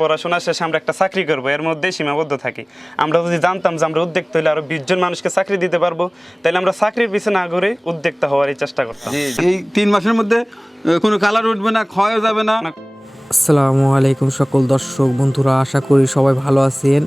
পড়াশোনা শেষে আমরা একটা চাকরি করব এর মধ্যেই সীমাবদ্ধ থাকি। আমরা যদি জানতাম যে আমরা উদ্যোক্তা হলে আরও বিশ জন মানুষকে চাকরি দিতে পারব তাহলে আমরা চাকরির পিছনে না ঘুরে উদ্যোক্তা হওয়ারই চেষ্টা করতাম। এই তিন মাসের মধ্যে কোনো কালার উঠবে না ক্ষয়ও যাবে না। আসসালামু আলাইকুম সকল দর্শক বন্ধুরা আশা করি সবাই ভালো আছেন।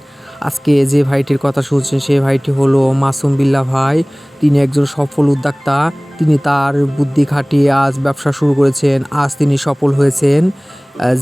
আজকে যে ভাইটির কথা শুনছেন সেই ভাইটি হলো মাসুম বিল্লা ভাই। তিনি একজন সফল উদ্যোক্তা। তিনি তার বুদ্ধি খাটিয়ে আজ ব্যবসা শুরু করেছেন। আজ তিনি সফল হয়েছেন।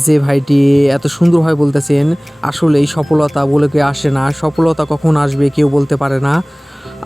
যে ভাইটি এত সুন্দরভাবে বলতেছেন, আসলে এই সফলতা বলে কেউ আসে না, সফলতা কখন আসবে কেউ বলতে পারে না।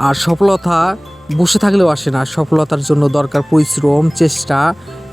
আর সফলতা বসে থাকলেও আসে না, সফলতার জন্য দরকার পরিশ্রম, চেষ্টা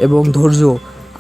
এবং ধৈর্য।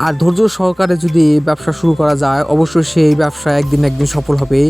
আর ধৈর্য সহকারে যদি ব্যবসা শুরু করা যায়, অবশ্যই সেই ব্যবসা একদিন একদিন সফল হবে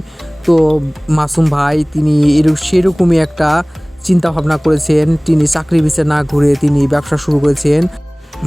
তো মাসুম ভাই, তিনি এরকম সেরকমই একটা চিন্তা ভাবনা করেছেন, তিনি চাকরি পিছে না ঘুরে তিনি ব্যবসা শুরু করেছেন।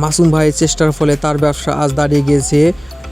মাসুম ভাইয়ের চেষ্টার ফলে তার ব্যবসা আজ দাঁড়িয়ে গিয়েছে।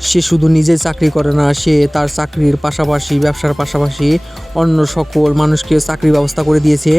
সে শুধু নিজে চাকরি করে না, সে তার চাকরির পাশাপাশি, ব্যবসার পাশাপাশি অন্য সকল মানুষকে চাকরির ব্যবস্থা করে দিয়েছে।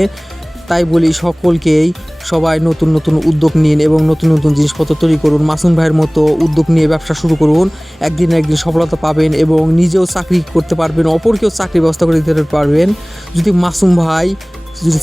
তাই বলি সকলকেই সবাই নতুন নতুন উদ্যোগ নিন এবং নতুন নতুন জিনিসপত্র তৈরি করুন। মাসুম ভাইয়ের মতো উদ্যোগ নিয়ে ব্যবসা শুরু করুন। একদিন একদিন সফলতা পাবেন এবং নিজেও চাকরি করতে পারবেন, অপরকেও চাকরির ব্যবস্থা করে দিতে পারবেন। যদি মাসুম ভাই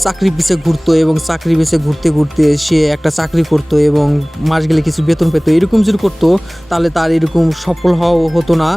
চাকরি পিছে ঘুরতো এবং চাকরি পিছে ঘুরতে ঘুরতে সে একটা চাকরি করতো এবং মাস গেলে কিছু বেতন পেত, এরকম যদি করতো, তাহলে তার এরকম সফল হওয়া হতো না।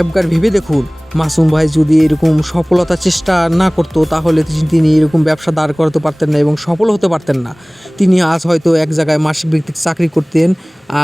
একবার ভেবে দেখুন, মাসুম ভাই যদি এরকম সফলতা চেষ্টা না করতো, তাহলে তিনি এরকম ব্যবসা দাঁড় করাতে পারতেন না এবং সফল হতে পারতেন না। তিনি আজ হয়তো এক জায়গায় মাসিক ভিত্তিক চাকরি করতেন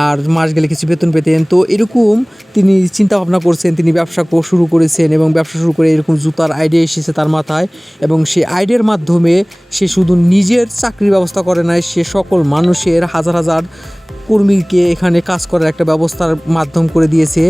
আর মাস গেলে কিছু বেতন পেতেন। তো এরকম তিনি চিন্তা ভাবনা করছেন, তিনি ব্যবসা শুরু করেছেন এবং ব্যবসা শুরু করে এরকম জুতার আইডিয়া এসেছে তার মাথায় এবং সেই আইডিয়ার মাধ্যমে সে শুধু নিজের চাকরির ব্যবস্থা করে নাই, সে সকল মানুষের হাজার হাজার কর্মীকে এখানে কাজ করার একটা ব্যবস্থার মাধ্যম করে দিয়েছে।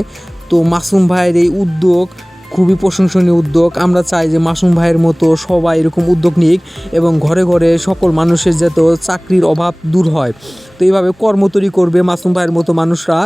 তো মাসুম ভাইয়ের এই উদ্যোগ খুবই প্রশংসনীয় উদ্যোগ। আমরা চাই যে মাসুম ভাইয়ের মতো সবাই এরকম উদ্যোগ নিক এবং ঘরে ঘরে সকল মানুষের যাতে চাকরির অভাব দূর হয়। তো এইভাবে কর্ম তৈরি করবে মাসুম ভাইয়ের মতো মানুষরা।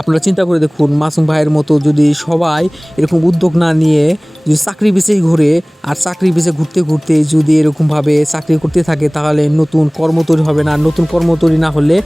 আপনারা চিন্তা করে দেখুন, মাসুম ভাইয়ের মতো যদি সবাই এরকম উদ্যোগ না নিয়ে যদি চাকরি পিছেই ঘুরে, আর চাকরি পিছে ঘুরতে ঘুরতে যদি এরকমভাবে চাকরি করতে থাকে, তাহলে নতুন কর্ম তৈরি হবে না। নতুন কর্ম তৈরি না হলে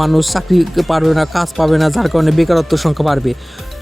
মানুষ চাকরি পারবে না, কাজ পাবে না, যার কারণে বেকারত্ব সংখ্যা বাড়বে।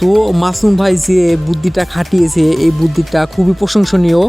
তো মাসুম ভাই যে বুদ্ধিটা খাটিয়েছে, এই বুদ্ধিটা খুবই প্রশংসনীয়।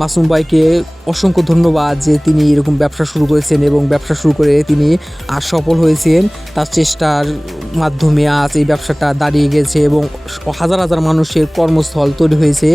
মাসুম ভাইকে অসংখ্য ধন্যবাদ যে তিনি এরকম ব্যবসা শুরু করেছেন এবং ব্যবসা শুরু করে তিনি আর সফল হয়েছেন। তার চেষ্টার মাধ্যমে আজ এই ব্যবসাটা দাঁড়িয়ে গেছে এবং হাজার হাজার মানুষের কর্মস্থল তৈরি হয়েছে।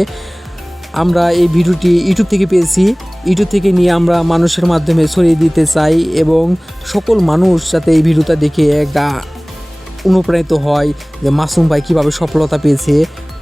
আমরা এই ভিডিওটি ইউটিউব থেকে পেয়েছি। ইউটিউব থেকে নিয়ে আমরা মানুষের মাধ্যমে ছড়িয়ে দিতে চাই এবং সকল মানুষ যাতে এই ভিডিওটা দেখে একটা অনুপ্রাণিত হয় যে মাসুম ভাই কীভাবে সফলতা পেয়েছে।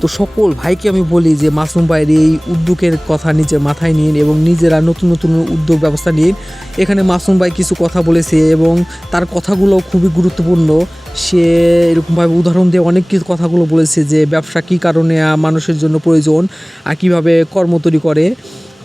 তো সকল ভাইকে আমি বলি যে মাসুম ভাইয়ের এই উদ্যোগের কথা নিজের মাথায় নিন এবং নিজেরা নতুন নতুন উদ্যোগ ব্যবস্থা নিন। এখানে মাসুম ভাই কিছু কথা বলেছে এবং তার কথাগুলো খুবই গুরুত্বপূর্ণ। সে এরকমভাবে উদাহরণ দিয়ে অনেক কিছু কথাগুলো বলেছে যে ব্যবসা কী কারণে মানুষের জন্য প্রয়োজন আর কীভাবে কর্ম তৈরি করে।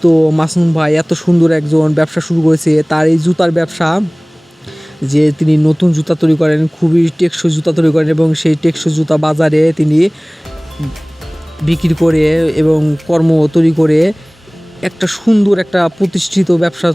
তো মাসুম ভাই এত সুন্দর একজন ব্যবসা শুরু করেছে। তার এই জুতার ব্যবসা যে তিনি নতুন জুতা তৈরি করেন, খুবই টেকসই জুতা তৈরি করেন এবং সেই টেকসই জুতা বাজারে তিনি বিক্রি করে এবং কর্ম তৈরি করে একটা সুন্দর একটা প্রতিষ্ঠিত ব্যবসা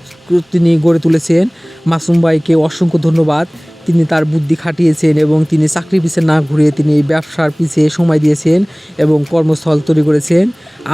তিনি গড়ে তুলেছেন। মাসুম ভাইকে অসংখ্য ধন্যবাদ। তিনি তার বুদ্ধি খাটিয়েছেন এবং তিনি চাকরি পিছে না ঘুরে তিনি ব্যবসার পিছে সময় দিয়েছেন এবং কর্মস্থল তৈরি করেছেন।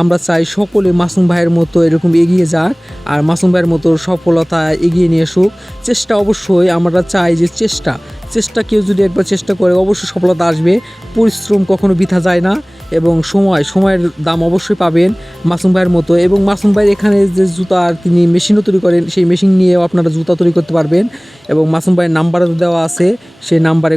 আমরা চাই সকলে মাসুম ভাইয়ের মতো এরকম এগিয়ে যাক আর মাসুম ভাইয়ের মতো সফলতা এগিয়ে নিয়ে আসুক। চেষ্টা অবশ্যই, আমরা চাই যে চেষ্টা চেষ্টা কেউ যদি একবার চেষ্টা করে, অবশ্যই সফলতা আসবে। পরিশ্রম কখনো বৃথা যায় না। এবং সময়, সময়ের দাম অবশ্যই পাবেন মাসুম ভাইয়ের মতো। এবং মাসুম ভাইয়ের এখানে যে জুতা তিনি মেশিনও তৈরি করেন, সেই মেশিন নিয়েও আপনারা জুতা তৈরি করতে পারবেন। এবং মাসুম ভাইয়ের নাম্বারও দেওয়া আছে সেই নাম্বারে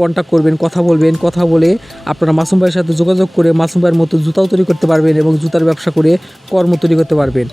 কন্ট্যাক্ট করবেন, কথা বলবেন, কথা বলে আপনারা মাসুম ভাইয়ের সাথে যোগাযোগ করে মাসুম ভাইয়ের মতো জুতাও তৈরি করতে পারবেন এবং জুতার ব্যবসা করে কর্ম তৈরি করতে পারবেন।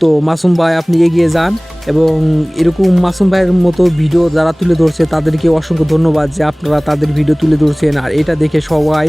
তো মাসুম ভাই, আপনি এগিয়ে যান এবং এরকম মাসুম ভাইয়ের মতো ভিডিও যারা তুলে ধরছে, তাদেরকে অসংখ্য ধন্যবাদ যে আপনারা তাদের ভিডিও তুলে ধরছেন। আর এটা দেখে সবাই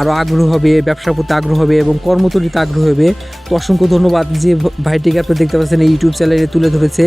আরও আগ্রহ হবে ব্যবসার প্রতি আগ্রহ হবে এবং কর্মতরিতে আগ্রহ হবে। তো অসংখ্য ধন্যবাদ যে ভাইটিকে আপনি দেখতে পাচ্ছেন, এই ইউটিউব চ্যানেলে তুলে ধরেছে।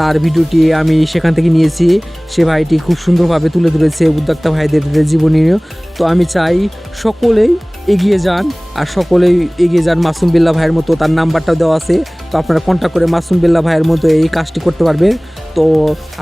তার ভিডিওটি আমি সেখান থেকে নিয়েছি। সে ভাইটি খুব সুন্দরভাবে তুলে ধরেছে উদ্যোক্তা ভাইদের জীবনীয় তো আমি চাই সকলেই এগিয়ে যান আর সকলেই এগিয়ে যান মাসুম বিল্লা ভাইয়ের মতো, তার নাম্বারটাও দেওয়া আছে। তো আপনারা কন্ট্যাক্ট করে মাসুম বিল্লা ভাইয়ের মতো এই কাজটি করতে পারবেন তো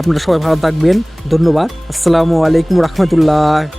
আপনারা সবাই ভালো থাকবেন। ধন্যবাদ। আসসালামু আলাইকুম রহমতুল্লাহ।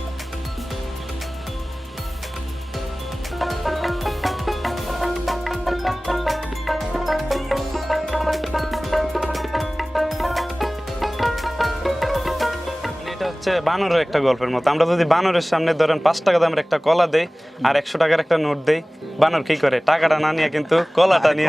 বানরের একটা গল্পের মতো। আমরা যদি বানরের সামনে ধরেন পাঁচ টাকা দামের একটা কলা দেই আর একশো টাকার একটা নোট দেই বানর কি করে? টাকাটা না নিয়ে কিন্তু কলাটা নিয়ে।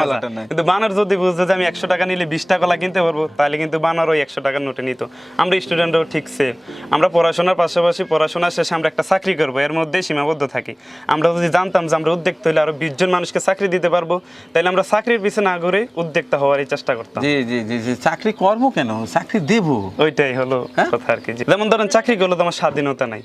কিন্তু বানর যদি বুঝতে যে আমি একশো টাকা নিলে বিশটা কলা কিনতে পারব তাহলে কিন্তু বানর ওই একশো টাকার নোটে নিত। আমরা স্টুডেন্টরাও ঠিক সেম আমরা পড়াশোনার পাশাপাশি পড়াশোনা শেষে আমরা একটা চাকরি করব এর মধ্যেই সীমাবদ্ধ থাকি। আমরা যদি জানতাম যে আমরা উদ্যোক্তা হলে আরও বিশ জন মানুষকে চাকরি দিতে পারব তাহলে আমরা চাকরির পিছনে না ঘুরে উদ্যোক্তা হওয়ারই চেষ্টা করতাম। জি জি জি চাকরি করব কেন? চাকরি দেবো। ওইটাই হলো হ্যাঁ? কথা আর কি। যেমন ধরেন চাকরি করলে তো আমার স্বাধীনতা নাই।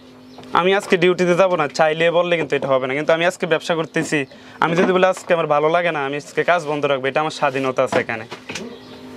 আমি আজকে ডিউটিতে যাব না চাইলে বললে কিন্তু এটা হবে না। কিন্তু আমি আজকে ব্যবসা করতেছি আমি যদি বলে আজকে আমার ভালো লাগে না আমি আজকে কাজ বন্ধ রাখব এটা আমার স্বাধীনতা আছে এখানে।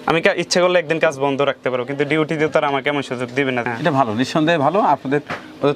আমি ইচ্ছে করলে একদিন কাজ বন্ধ রাখতে পারব কিন্তু ডিউটিতে তো আর আমাকে এমন সুযোগ দিবে না। এটা ভালো নিঃসন্দেহে ভালো। আপনাদের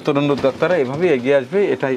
তরুণ উদ্যোক্তারা এভাবেই এগিয়ে আসবে এটাই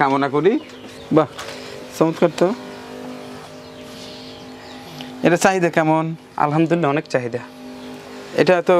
কামনা করি। বাহ চমৎকার তো। এটা চাহিদা কেমন? আলহামদুলিল্লাহ অনেক চাহিদা। এটা তো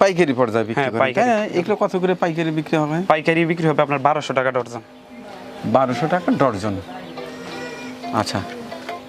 পাইকারি পর্যায়ে বিক্রি হ্যাঁ, করেন। হ্যাঁ এগুলো কত করে পাইকারি বিক্রি হবে? পাইকারি বিক্রি হবে আপনার বারোশো টাকা ডর্জন। বারোশো টাকা ডর্জন। আচ্ছা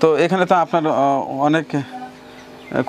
তো এখানে তো আপনার অনেক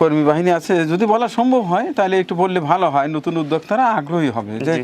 কর্মী বাহিনী আছে। যদি বলা সম্ভব হয় তাহলে একটু বললে ভালো হয়। নতুন উদ্যোক্তারা আগ্রহী হবে যে।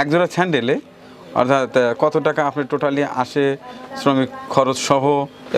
একজোড়া স্যান্ডেলে অর্থাৎ কত টাকা আপনি টোটালি আসে শ্রমিক খরচ সহ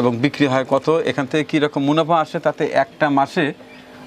এবং বিক্রি হয় কত এখান থেকে কীরকম মুনাফা আসে তাতে একটা মাসে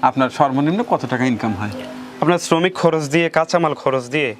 আপনার সর্বনিম্ন কত টাকা ইনকাম হয়? আপনার শ্রমিক খরচ দিয়ে কাঁচামাল খরচ দিয়ে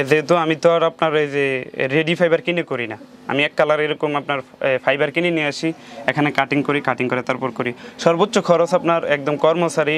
এই যেহেতু আমি তো আর আপনার এই যে রেডি ফাইবার কিনে করি না। আমি এক কালার এরকম আপনার ফাইবার কিনে নিয়ে আসি এখানে কাটিং করি কাটিং করে তারপর করি। সর্বোচ্চ খরচ আপনার একদম কর্মচারী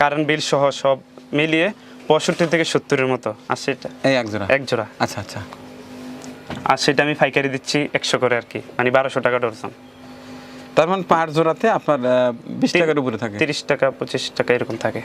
কারেন্ট বিল সহ সব মিলিয়ে পঁয়ষট্টি থেকে সত্তরের মতো আর সেটা এই একজোড়া এক জোড়া। আচ্ছা আচ্ছা। আর সেটা আমি পাইকারি দিচ্ছি একশো করে আর কি মানে বারোশো টাকা ডর্জন তার মানে পার জোড়াতে আপনার বিশ টাকার উপরে থাকে। তিরিশ টাকা পঁচিশ টাকা এরকম থাকে।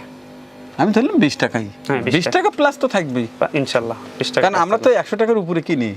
আমি ধরলাম বিশ টাকাই। হ্যাঁ, 20 বিশ টাকা। প্লাস তো থাকবেই। ইনশাল্লাহ বিশ টাকা কারণ আমরা তো একশো টাকার উপরে কিনি।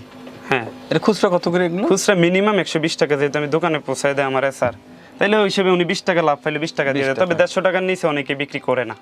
হ্যাঁ। এটা খুচরা কত করে এগুলো? খুচরা মিনিমাম একশো বিশ টাকা যেহেতু আমি দোকানে পৌঁছায় দেয় আমার স্যার তাহলে ওই হিসেবে উনি বিশ টাকা লাভ পাইলে বিশ টাকা দিয়ে দেয়। তবে দেড়শো টাকার নিচে অনেকে বিক্রি করে না।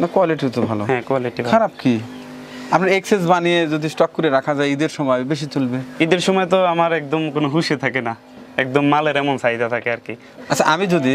না কোয়ালিটি তো ভালো। হ্যাঁ কোয়ালিটি খারাপ কি? আপনার এক্সেস বানিয়ে যদি স্টক করে রাখা যায় ঈদের সময় বেশি চলবে। ঈদের সময় তো আমার একদম কোনো হুশে থাকে না। একদম মালের এমন চাহিদা থাকে আর কি। আচ্ছা আমি যদি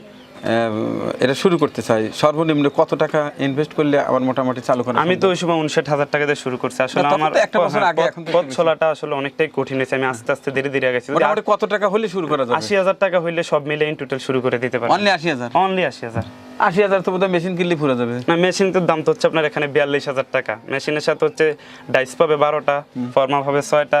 এটা শুরু করতে চাই সর্বনিম্ন কত টাকা ইনভেস্ট করলে আমার মোটামুটি চালু করা আমি তো ওই সময় উনষাট হাজার টাকা দিয়ে শুরু করছি। আসলে আমার একটা বছর আগে, পথ- এখন পথ একটু চলাটা আসলে অনেকটাই কঠিন হয়েছে। আমি আস্তে আস্তে ধীরে ধীরে গেছি মোটামুটি কত টাকা হলে শুরু করা যাবে? আশি হাজার টাকা হইলে সব মিলে ইন টোটাল শুরু করে দিতে পারি অনলি আশি হাজার? অনলি আশি হাজার। আশি হাজার তো বোধহয় মেশিন কিনলে ফুরে যাবে। না মেশিনের দাম তো হচ্ছে আপনার এখানে বিয়াল্লিশ হাজার টাকা। মেশিনের সাথে হচ্ছে ডাইস পাবে বারোটা ফর্মা পাবে ছয়টা।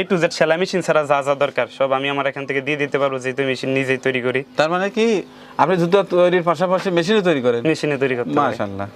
এ টু জেড সেলাই মেশিন ছাড়া যা যা দরকার সব আমি আমার এখান থেকে দিয়ে দিতে পারব যেহেতু মেশিন নিজেই তৈরি করি। তার মানে কি আপনি জুতো তৈরির পাশাপাশি মেশিনে তৈরি করেন? মেশিনে তৈরি করতে। মাশাল্লাহ